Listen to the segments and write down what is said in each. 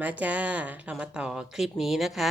มาจ้า เรามาต่อคลิปนี้นะคะ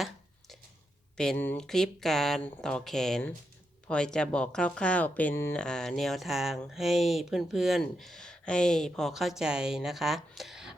เป็นคลิปการต่อแขน พอยจะบอกคร่าวๆเป็นแนวทางให้เพื่อนๆ ให้พอเข้าใจนะคะ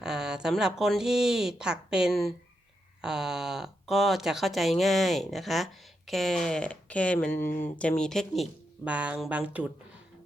อ่าสำหรับคนที่ถักเป็นอ่าก็จะเข้าใจง่ายนะคะ แค่แค่มันจะมีเทคนิคบางบางจุด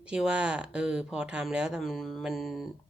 ที่ว่าเออพอทำแล้วมันมัน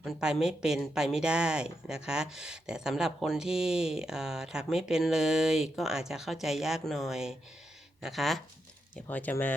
มันไปไม่เป็นไปไม่ได้นะคะ แต่สำหรับคนที่อ่อถักไม่เป็นเลย ก็อาจจะเข้าใจยากหน่อยนะคะ เดี๋ยวพอจะมา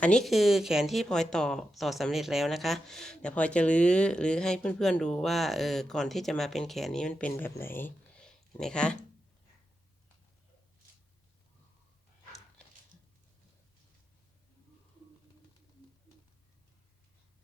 อันนี้คือแขนที่พลอยต่อต่อสำเร็จแล้วนะคะ เดี๋ยวพลอยจะรื้อรื้อให้เพื่อนๆดูว่าเออก่อนที่จะมาเป็นแขนนี้มันเป็นแบบไหนเห็นไหมคะ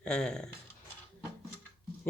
อ่า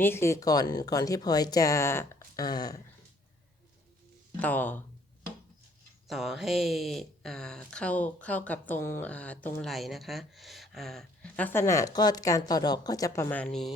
นี่คือก่อนก่อนที่พลอยจะอ่าต่อ ต่อให้อ่าเข้าเข้ากับตรงอ่าตรงไหลนะคะอ่าลักษณะก็การต่อดอกก็จะประมาณนี้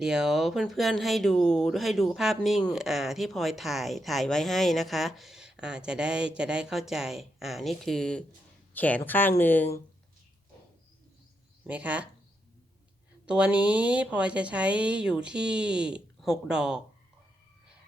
เดี๋ยวเพื่อนๆให้ดูให้ดูภาพนิ่งอ่าที่พลอยถ่ายถ่ายไว้ให้นะคะอ่าจะได้จะได้เข้าใจอ่านี่คือแขนข้างหนึ่งไหมคะ ตัวนี้พลอยจะใช้อยู่ที่หกดอก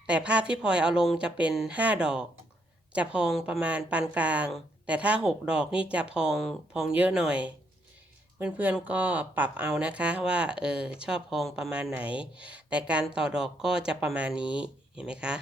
แต่ภาพที่พลอยเอาลงจะเป็นห้าดอก จะพองประมาณปานกลาง แต่ถ้าหกดอกนี่จะพองพองเยอะหน่อย เพื่อนๆก็ปรับเอานะคะว่าเออชอบพองประมาณไหน แต่การต่อดอกก็จะประมาณนี้เห็นไหมคะ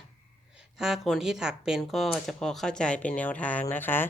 ถ้าคนที่ถักเป็นก็จะพอเข้าใจเป็นแนวทางนะคะ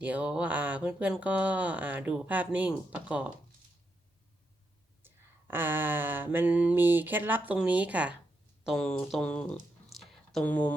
เดี๋ยวอ่าเพื่อนๆก็อ่าดูภาพนิ่งประกอบ อ่ามันมีเคล็ดลับตรงนี้ค่ะ ตรงตรงตรงมุม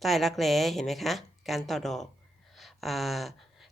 ใต้รักแร้เห็นไหมคะ การต่อดอกอ่า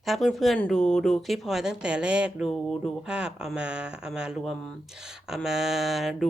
ถ้าเพื่อนๆดูดูคลิปพลอยตั้งแต่แรกดูดูภาพเอามาเอามารวมเอามาดู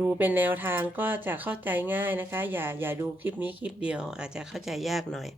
ดูเป็นแนวทางก็จะเข้าใจง่ายนะคะ อย่าอย่าดูคลิปนี้คลิปเดียว อาจจะเข้าใจยากหน่อย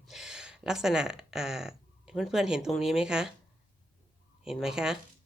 ลักษณะอ่าเพื่อนๆเห็นตรงนี้ไหมคะ เห็นไหมคะ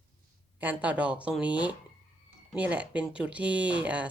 การต่อดอกตรงนี้ นี่แหละเป็นจุดที่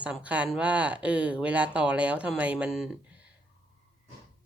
สำคัญว่า เออ เวลาต่อแล้วทำไมมัน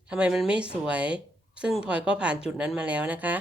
ทำไมมันไม่สวย ซึ่งพลอยก็ผ่านจุดนั้นมาแล้วนะคะ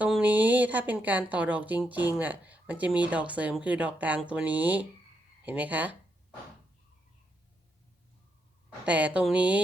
ตรงนี้ถ้าเป็นการต่อดอกจริงๆน่ะ มันจะมีดอกเสริมคือดอกกลางตัวนี้ เห็นไหมคะ แต่ตรงนี้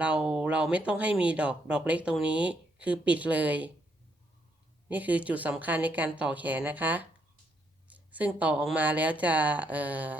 เราเราไม่ต้องให้มีดอกดอกเล็กตรงนี้ คือปิดเลย นี่คือจุดสำคัญในการต่อแขนนะคะ ซึ่งต่อออกมาแล้วจะเอ่อ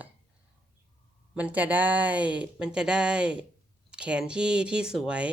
มันจะได้มันจะได้แขนที่ที่สวย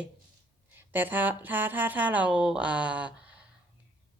แต่ถ้าถ้าถ้าถ้าเราอ่า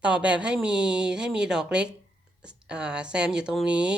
ต่อแบบให้มีให้มีดอกเล็กอ่าแซมอยู่ตรงนี้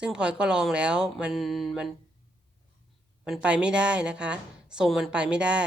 ซึ่งพลอยก็ลองแล้วมันมันมันไปไม่ได้นะคะทรงมันไปไม่ได้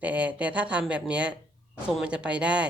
แต่แต่ถ้าทำแบบนี้ทรงมันจะไปได้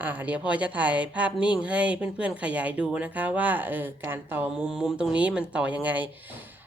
อ่าเดี๋ยวพอจะถ่ายภาพนิ่งให้เพื่อนๆขยายดูนะคะว่าเออการต่อมุมมุมตรงนี้มันต่อยังไง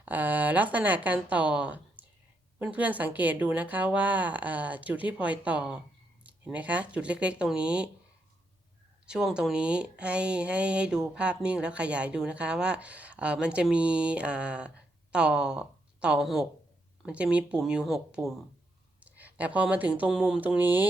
เอ่อลักษณะการต่อ เพื่อนๆสังเกตดูนะคะว่าจุดที่พลอยต่อเห็นไหมคะจุดเล็กๆตรงนี้ ช่วงตรงนี้ให้ให้ให้ดูภาพนิ่งแล้วขยายดูนะคะว่าเออมันจะมีอ่าต่อต่อหกมันจะมีปุ่มอยู่หกปุ่ม แต่พอมาถึงตรงมุมตรงนี้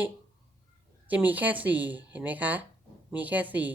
จะมีแค่สี่เห็นไหมคะ มีแค่สี่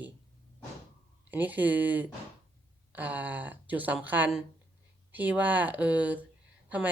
อันนี้คืออจุดสำคัญที่ว่าเออทำไม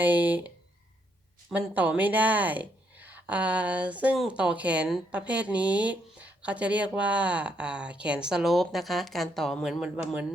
มันต่อไม่ได้ซึ่งต่อแขนประเภทนี้ เขาจะเรียกว่าอ่าแขนสโลปนะคะ การต่อเหมือนเหมือนเหมือน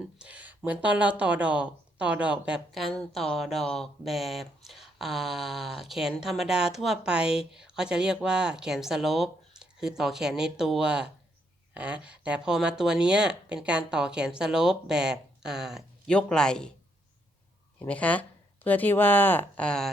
เหมือนตอนเราต่อดอกต่อดอกแบบการต่อดอกแบบแขนธรรมดาทั่วไป เขาจะเรียกว่าแขนสโลป คือต่อแขนในตัวนะแต่พอมาตัวนี้เป็นการต่อแขนสโลปแบบยกไหล่เห็นไหมคะ เพื่อที่ว่า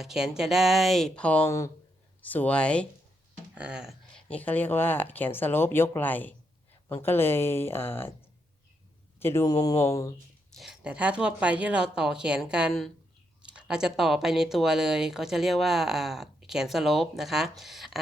แขนจะได้พองสวยนี่เขาเรียกว่าแขนสโลปยกไหล่มันก็เลยจะดูงงๆ แต่ถ้าทั่วไปที่เราต่อแขนกัน เราจะต่อไปในตัวเลย ก็จะเรียกว่า แขนสลปนะคะ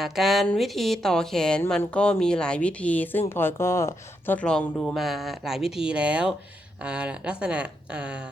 ะการวิธีต่อแขนมันก็มีหลายวิธี ซึ่งพลอยก็ทดลองดูมาหลายวิธีแล้วลักษณะา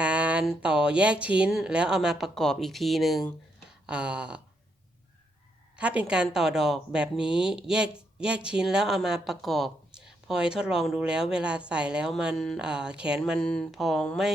การต่อแยกชิ้นแล้วเอามาประกอบอีกทีหนึ่งอ่าถ้าเป็นการต่อดอกแบบนี้แยกแยกชิ้นแล้วเอามาประกอบพลอยทดลองดูแล้วเวลาใส่แล้วมันแขนมันพองไม่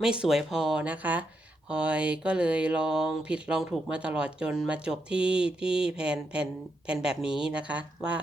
ไม่สวยพอนะคะ พลอยก็เลยลองผิดลองถูกมาตลอดจนมาจบที่ที่แผ่นแผ่นแผ่นแบบนี้นะคะ ว่า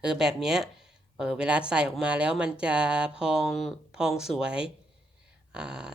เออแบบเนี้ยเออเวลาใส่ออกมาแล้วมันจะพองพองสวยอ่า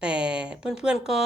แต่เพื่อนๆก็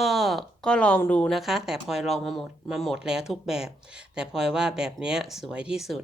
ก็ลองดูนะคะ แต่พลอยลองมาหมดมาหมดแล้วทุกแบบ แต่พลอยว่าแบบเนี้ยสวยที่สุด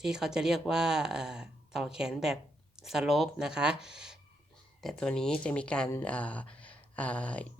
ที่เขาจะเรียกว่าเออต่อแขนแบบสโลปนะคะ แต่ตัวนี้จะมีการอ่อเอ่อ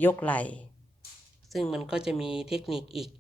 ยกไหล่ ซึ่งมันก็จะมีเทคนิคอีก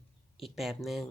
อีกแบบหนึ่ง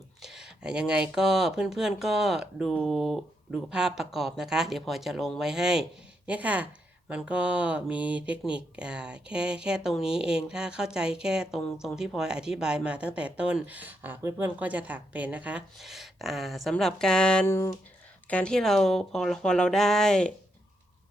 อะยังไงก็เพื่อนๆก็ดูดูภาพประกอบนะคะ เดี๋ยวพลอจะลงไว้ให้เนี่ยค่ะ มันก็มีเทคนิคแค่แค่ตรงนี้เองถ้าเข้าใจแค่ตรงตรงที่พลอยอธิบายมาตั้งแต่ต้นเพื่อนๆก็จะถักเป็นนะคะสำหรับการการที่เราพอพอเราได้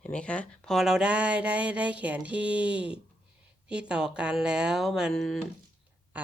เห็นไหมคะพอเราได้ได้ได้แขนที่ ที่ต่อกันแล้วมันอ่า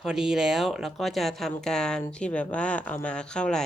พอดีแล้วเราก็จะทำการที่แบบว่าเอามาเข้าไหล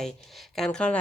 การเข้าไหล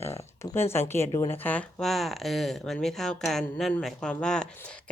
อ่าเพื่อนๆสังเกตดูนะคะว่าเออมันไม่เท่ากันนั่นหมายความว่า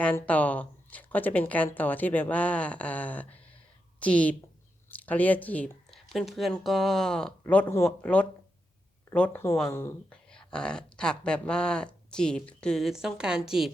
การต่อก็จะเป็นการต่อที่แบบว่าอ่าจีบเขาเรียกจีบ เพื่อนๆก็ลดหัวลดลดห่วงอ่าถักแบบว่าจีบคือต้องการจีบ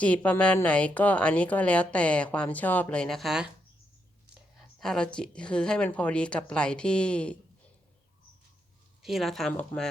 จีบประมาณไหนก็อันนี้ก็แล้วแต่ความชอบเลยนะคะ ถ้าเราจีคือให้มันพอดีกับไหลที่ ที่เราทำออกมา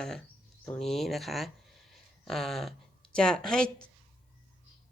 ตรงนี้นะคะอ่าจะให้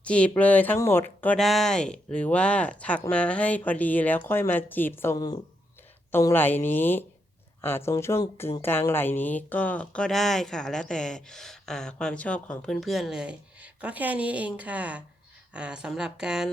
จีบเลยทั้งหมดก็ได้ หรือว่าถักมาให้พอดีแล้วค่อยมาจีบตรงตรงไหล่นี้อ่าตรงช่วงกึ่งกลางไหล่นี้ก็ก็ได้ค่ะ แล้วแต่อ่าความชอบของเพื่อนๆเลย ก็แค่นี้เองค่ะสำหรับการ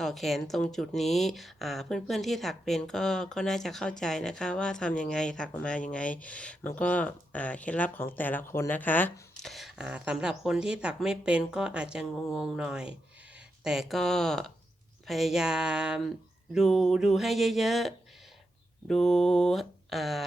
ต่อแขนตรงจุดนี้เพื่อนๆที่ถักเป็นก็ก็น่าจะเข้าใจนะคะ ว่าทำยังไงถักออกมายังไง มันก็เคล็ดลับของแต่ละคนนะคะสำหรับคนที่ถักไม่เป็นก็อาจจะงงๆหน่อย แต่ก็พยายามดูดูให้เยอะๆ ดู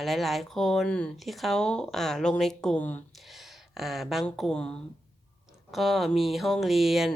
หลายๆคนที่เขาลงในกลุ่มบางกลุ่ม ก็มีห้องเรียน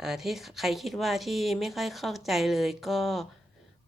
อ่าที่ใครคิดว่าที่ไม่ค่อยเข้าใจเลยก็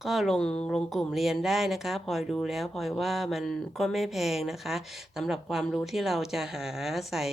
ก็ลงลงกลุ่มเรียนได้นะคะพลอยดูแล้วพลอยว่ามันก็ไม่แพงนะคะสำหรับความรู้ที่เราจะหาใส่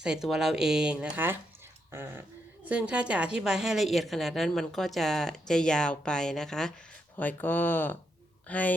ใส่ตัวเราเองนะคะอ่าซึ่งถ้าจะอธิบายให้ละเอียดขนาดนั้นมันก็จะจะยาวไปนะคะพลอยก็ให้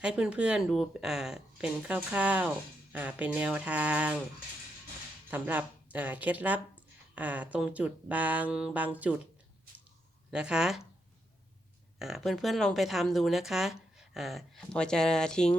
ให้เพื่อนๆดูอ่าเป็นคร่าวๆอ่าเป็นแนวทาง สำหรับเคล็ดลับตรงจุดบางบางจุดนะคะเพื่อนๆลองไปทำดูนะคะอพอจะทิ้ง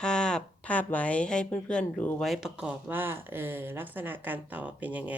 ภาพภาพไว้ให้เพื่อนๆดูไว้ประกอบว่าเออลักษณะการต่อเป็นยังไง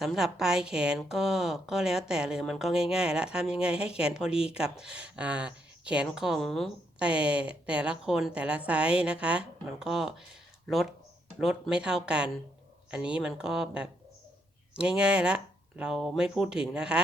สำหรับปลายแขนก็ก็แล้วแต่เลยมันก็ง่ายๆแล้วทำยังไงให้แขนพอดีกับแขนของแต่แต่ละคนแต่ละไซส์นะคะ มันก็ลดลดไม่เท่ากัน อันนี้มันก็แบบง่ายๆละเราไม่พูดถึงนะคะ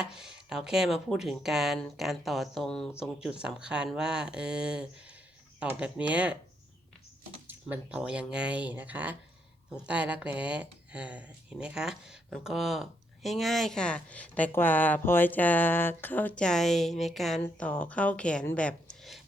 เราแค่มาพูดถึงการการต่อตรงตรงจุดสำคัญว่าเออต่อแบบเนี้ยมันต่อยังไงนะคะ ตรงใต้รักแร้อ่าเห็นไหมคะ มันก็ง่ายๆค่ะ แต่กว่าพลอยจะเข้าใจในการต่อเข้าแขนแบบ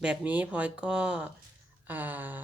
แบบนี้พลอยก็อ่า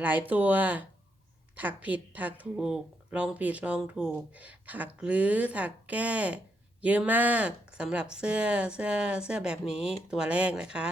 หลายตัว ถักผิดถักถูก ลองผิดลองถูก ถักหรือถักแก้ เยอะมาก สำหรับเสื้อเสื้อเสื้อแบบนี้ตัวแรกนะคะ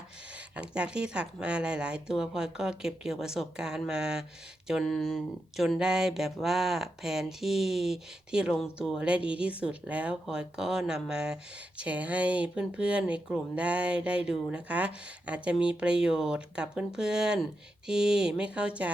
หลังจากที่ถักมาหลาย ๆ ตัวพลอยก็เก็บเกี่ยวประสบการณ์มา จนจนได้แบบว่าแผนที่ที่ลงตัวและดีที่สุดแล้วพลอยก็นำมาแชร์ให้เพื่อน ๆ ในกลุ่มได้ได้ดูนะคะ อาจจะมีประโยชน์กับเพื่อน ๆ ที่ไม่เข้าใจ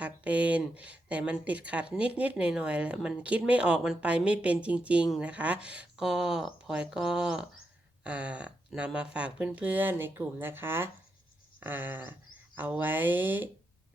ถักเป็นแต่มันติดขัดนิด ๆ หน่อย ๆ แล้วมันคิดไม่ออกมันไปไม่เป็นจริง ๆ นะคะ ก็พลอยก็นำมาฝากเพื่อนๆในกลุ่มนะคะอเอาไว้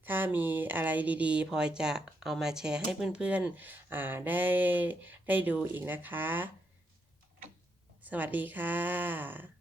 ถ้ามีอะไรดีๆ พอจะเอามาแชร์ให้เพื่อนๆได้ได้ดูอีกนะคะ สวัสดีค่ะ